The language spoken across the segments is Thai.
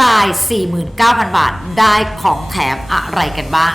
จ่าย 49,000 บาท ได้ของแถมอะไรกันบ้าง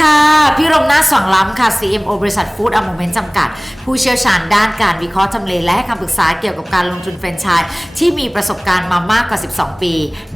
ค่ะ พี่รมนาสว่างล้ำค่ะ CMO บริษัทฟู้ดอโมเมนต์จำกัด ผู้เชี่ยวชาญด้านการวิเคราะห์ทำเลและให้คำปรึกษาเกี่ยวกับการลงทุนแฟรนไชส์ที่มีประสบการณ์มามากกว่า 12 ปี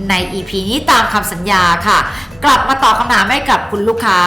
ใน EP นี้ตามคำสัญญาค่ะ กลับมาตอบคำถามให้กับคุณลูกค้า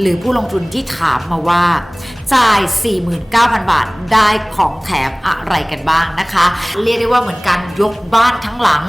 หรือผู้ลงทุนที่ถามมาว่าจ่าย 49,000 บาท ได้ของแถมอะไรกันบ้างนะคะ เรียกได้ว่าเหมือนการยกบ้านทั้งหลัง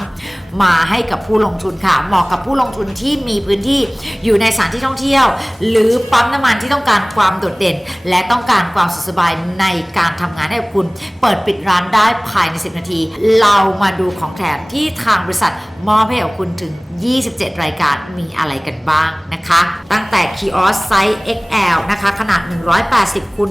มาให้กับผู้ลงทุนค่ะ เหมาะกับผู้ลงทุนที่มีพื้นที่อยู่ในสถานที่ท่องเที่ยว หรือปั๊มน้ำมันที่ต้องการความโดดเด่น และต้องการความสุขสบายในการทำงานให้กับคุณ เปิดปิดร้านได้ภายใน 10 นาที เรามาดูของแถมที่ทางบริษัทมอบให้กับคุณถึง 27 รายการมีอะไรกันบ้างนะคะ ตั้งแต่คีออสไซส์ XL นะคะ ขนาด 180คูณ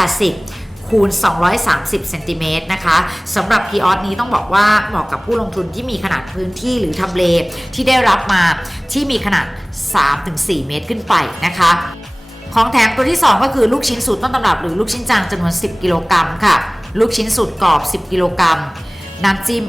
180 คูณ 230เซนติเมตรนะคะสำหรับคีออสนี้ต้องบอกว่าเหมาะกับผู้ลงทุนที่มีขนาดพื้นที่หรือทำเลที่ได้รับมาที่มีขนาด 3-4 เมตรขึ้นไปนะคะของแถมตัวที่ 2 ก็คือลูกชิ้นสูตรต้นตำรับหรือลูกชิ้นจางจำนวน 10 กิโลกรัมค่ะ ลูกชิ้นสูตรกรอบ 10 กิโลกรัม น้ำจิ้ม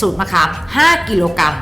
สูตรมะขาม 5 กิโลกรัม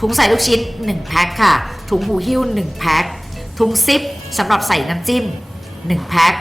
ถุงใส่ลูกชิ้น 1 แพ็คค่ะ ถุงหูหิ้ว 1 แพ็ค ถุงซิปสำหรับใส่น้ำจิ้ม 1 แพ็ค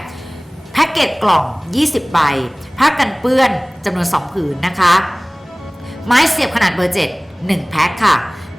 พ็กเกจกล่อง 20 ใบผ้ากันเปื้อนจำนวน 2 ผืนนะคะ ไม้เสียบขนาดเบอร์ 7 1 แพ็คค่ะ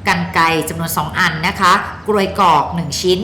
กันไกจำนวน 2 อันนะคะ กรวยกอก 1 ชิ้น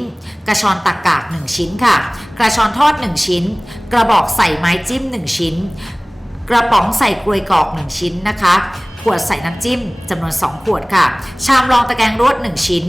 กระชอนตักกาก 1 ชิ้นค่ะ กระชอนทอด 1 ชิ้น กระบอกใส่ไม้จิ้ม 1 ชิ้น กระป๋องใส่กรวยกอก 1 ชิ้นนะคะขวดใส่น้ำจิ้มจำนวน 2 ขวดค่ะ ชามรองตะแกรงรวด 1 ชิ้น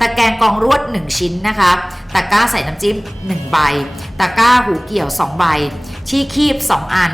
ตะแกรงกองรวด 1 ชิ้นนะคะ ตะกร้าใส่น้ำจิ้ม 1 ใบ ตะกร้าหูเกี่ยว 2 ใบ ที่คีบ 2 อัน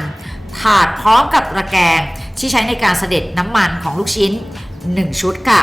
ถาดพร้อมกับตะแกงที่ใช้ในการเสด็จน้ำมันของลูกชิ้น 1 ชุดค่ะ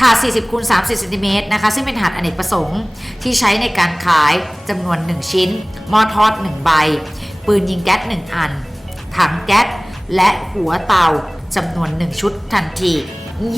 ถาด 40คูณ30เซนติเมตรนะคะ ซึ่งเป็นถาดอเนกประสงค์ ที่ใช้ในการขายจำนวน 1 ชิ้น หม้อทอด 1 ใบ ปืนยิงแก๊ส 1 อัน ถังแก๊ส และหัวเตาจำนวน 1 ชุดทันที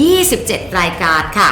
27 รายการค่ะ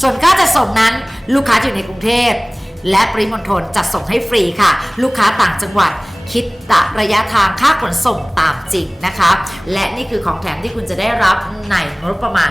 ส่วนค่าจัดส่งนั้นลูกค้าอยู่ในกรุงเทพ และปริมณฑลจัดส่งให้ฟรีค่ะ ลูกค้าต่างจังหวัดคิดตะระยะทางค่าขนส่งตามจริงนะคะ และนี่คือของแถมที่คุณจะได้รับในงบประมาณ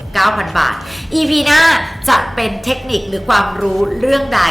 49,000 บาท EP หน้าจะเป็นเทคนิคหรือความรู้เรื่องใด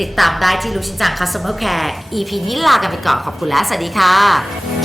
ติดตามได้ที่ลูกชิ้นจัง Customer Care EP นี้ลากันไปก่อนขอบคุณและสวัสดีค่ะ